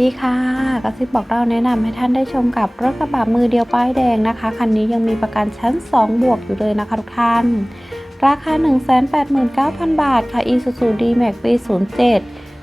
ดีค่ะกระซิบบอกเราแนะนำให้ท่านได้ชมกับรถกระบะมือเดียวป้ายแดงนะคะ คันนี้ยังมีประกันชั้น 2 บวกอยู่เลยนะคะทุกท่าน ราคา 189,000 บาทค่ะ Isuzu D-Max V07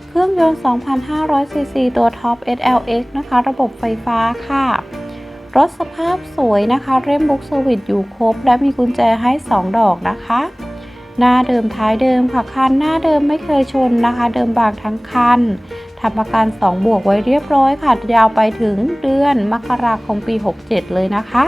เครื่องยนต์ 2,500 ซีซี ตัวท็อป SLX นะคะ ระบบไฟฟ้าค่ะ รถสภาพสวยนะคะ เร่มบุ๊กสวิตอยู่ครบ และมีกุญแจให้ 2 ดอกนะคะ หน้าเดิมท้ายเดิมค่ะ คันหน้าเดิมไม่เคยชนนะคะ เดิมบางทั้งคัน ทำประกัน 2 บวกไว้เรียบร้อยค่ะ ยาวไปถึงเดือนมกราคมปี 67 เลยนะคะ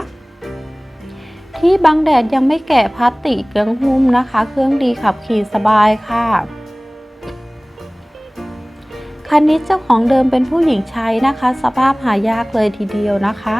ที่บังแดดยังไม่แกะพลาสติกยังหุ้มนะคะ เครื่องดีขับขี่สบายค่ะคันนี้เจ้าของเดิมเป็นผู้หญิงใช้นะคะ สภาพหายากเลยทีเดียวนะคะ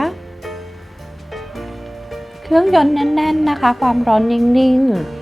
เครื่องยนต์แน่น ๆนะคะ ความร้อนนิ่ง ๆ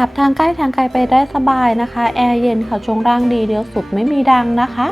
ขับทางใกล้ทางไกลไปได้สบายนะคะ แอร์เย็นค่ะช่วงล่างดีเดียวสุดไม่มีดังนะคะ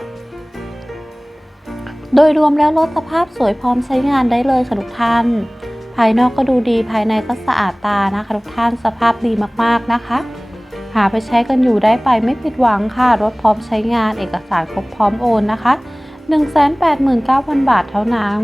โดยรวมแล้วรถสภาพสวยพร้อมใช้งานได้เลยค่ะทุกท่าน ภายนอกก็ดูดีภายในก็สะอาดตานะคะทุกท่านสภาพดีมากๆนะคะ หาไปใช้กันอยู่ได้ไปไม่ผิดหวังค่ะ รถพร้อมใช้งานเอกสารครบพร้อมโอนนะคะ 189,000 บาทเท่านั้น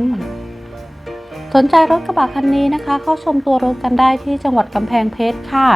สนใจรถกระบะคันนี้นะคะ เข้าชมตัวรถกันได้ที่จังหวัดกำแพงเพชรค่ะ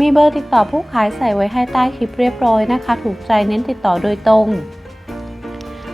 มีเบอร์ติดต่อผู้ขายใส่ไว้ให้ใต้คลิปเรียบร้อยนะคะ ถูกใจเน้นติดต่อโดยตรง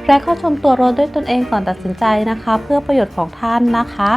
และเข้าชมตัวรถด้วยตนเองก่อนตัดสินใจนะคะ เพื่อประโยชน์ของท่านนะคะ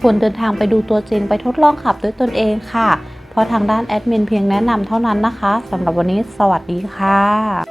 ควรเดินทางไปดูตัวจริงไปทดลองขับด้วยตนเองค่ะ เพราะทางด้านแอดมินเพียงแนะนำเท่านั้นนะคะสำหรับวันนี้สวัสดีค่ะ